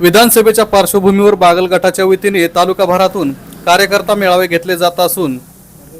विधानसभेच्या पार्श्वभूमीवर बागल गटाच्या वतीने तालुकाभरातून कार्यकर्ता मेळावे घेतले जात असून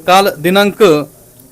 काल दिनांक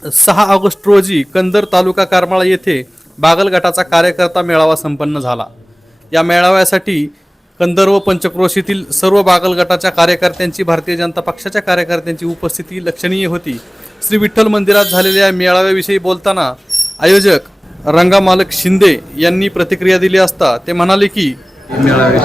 सहा ऑगस्ट रोजी कंदर तालुका करमाळा येथे बागल गटाचा कार्यकर्ता मेळावा संपन्न झाला. या मेळाव्यासाठी कंदर व पंचक्रोशीतील सर्व बागल गटाच्या कार्यकर्त्यांची भारतीय जनता पक्षाच्या कार्यकर्त्यांची उपस्थिती लक्षणीय होती. श्री विठ्ठल मंदिरात झालेल्या या मेळाव्याविषयी बोलताना आयोजक रंगामालक शिंदे यांनी प्रतिक्रिया दिली असता ते म्हणाले की मेळावे.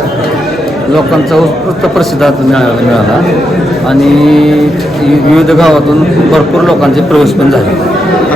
लोकांचा उत्कृष्ट प्रतिसाद मिळाला मिळाला आणि विविध गावातून भरपूर लोकांचे प्रवेश पण झाले.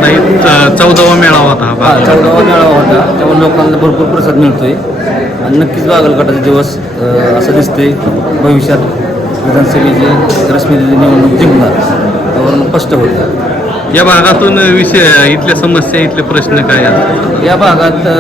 आता चौदावा मेळावा होता हा. चौदावा मेळावा होता. त्यामुळे लोकांना भरपूर प्रतिसाद मिळतोय. आणि नक्कीच बागलगटाचे दिवस असं दिसते भविष्यात विधानसभेची रश्मी निवडणूक जिंकणार. त्यावरून स्पष्ट होतं या भागातून विषय इथल्या समस्या इथले प्रश्न काय आहेत? या भागात अ,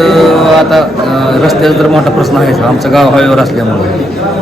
आता अ, रस्त्याचा तर मोठा प्रश्न आहे आमचं गाव हवेवर असल्यामुळे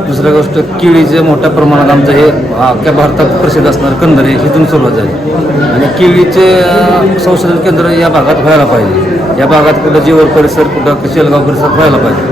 दुसरी गोष्ट केळीचे मोठ्या प्रमाणात आमचं हे अख्ख्या भारतात प्रसिद्ध असणारं कंदर आहे इथून सुरुवात झाली. आणि केळीचे अ, संशोधन केंद्र या भागात व्हायला पाहिजे. या भागात कुठं जीवर परिसर कुठं शेलगाव परिसर व्हायला पाहिजे.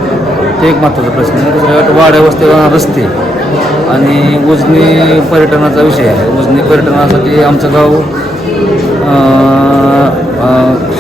ते एक महत्त्वाचा प्रश्न आहे. दुसऱ्या वाड्या वस्त्या रस्ते. आणि उजनी पर्यटनाचा विषय आहे. उजनी पर्यटनासाठी आमचं गाव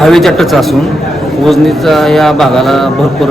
हवेच्या टच असून उजनीचा या भागाला भरपूर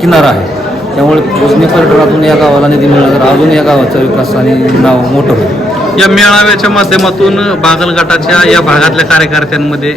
किनारा आहे. त्यामुळे उजनी पर्यटनातून या गावाला निधी मिळाला तर अजून या गावाचा विकास आणि नाव मोठं होईल. या मेळाव्याच्या माध्यमातून बागल गटाच्या या भागातल्या कार्यकर्त्यांमध्ये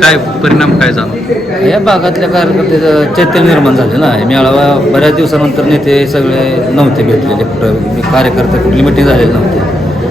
काय परिणाम काय जाणवतो या भागातल्या कार्यकर्त्याचं चैतन्य निर्माण झाले ना. हे मेळावा बऱ्याच दिवसानंतर नेते सगळे नव्हते भेटलेले. कुठं कार्यकर्ते कुठली मिटिंग झालेली नव्हती.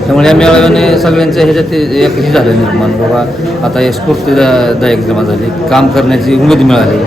त्यामुळे या मेळाव्याने सगळ्यांच्या ह्याच्यात ते एक हे झालं निर्माण. बाबा आता हे स्फूर्तीदायक जमा झाली. काम करण्याची उमेद मिळाली.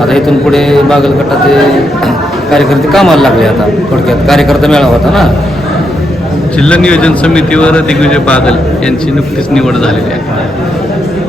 आता इथून पुढे बागलगटाचे कार्यकर्ते कामाला लागले आता. थोडक्यात कार्यकर्ता मेळावा होता ना. जिल्हा नियोजन समितीवर दिग्विजय बागल यांची नुकतीच निवड झालेली आहे.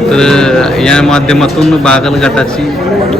तर या माध्यमातून बागल गटाची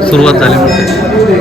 सुरुवात झाली म्हणते.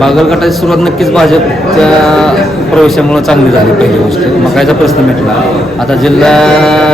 बागलकाटाची सुरुवात नक्कीच भाजपच्या प्रवेशामुळे चांगली झाली पहिली गोष्ट. मकायचा प्रश्न मिटला. आता जिल्हा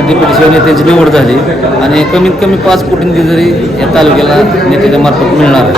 डेप्युटी शिव नेत्यांची निवड झाली आणि कमीत कमी पाच कोटी जरी या तालुक्याला नेत्याच्या मार्फत मिळणार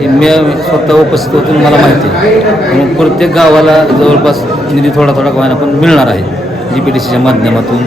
हे मी स्वतः उपस्थित होतो मला माहिती आहे. मग प्रत्येक गावाला जवळपास निधी थोडा थोडा का पण मिळणार आहे. डी पी टी सीच्या माध्यमातून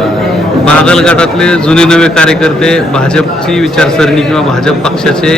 अं, गटातले जुने नवे कार्यकर्ते भाजपची विचारसरणी किंवा भाजप पक्षाचे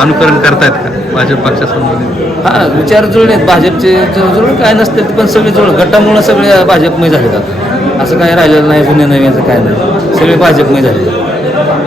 अनुकरण करतायत का? भाजप पक्षासंबंधित. हा विचार जुळले आहेत. भाजपचे जुळून काय नसते पण सगळे जुळ गटामुळं सगळे भाजपमय झाले जातात असं काय राहिलेलं नाही जुने नव्याचं काय नाही. सगळे भाजपमय झाले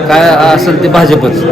काय असेल ते भाजपच.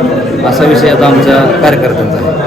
असा विषय आता आमच्या कार्यकर्त्यांचा आहे.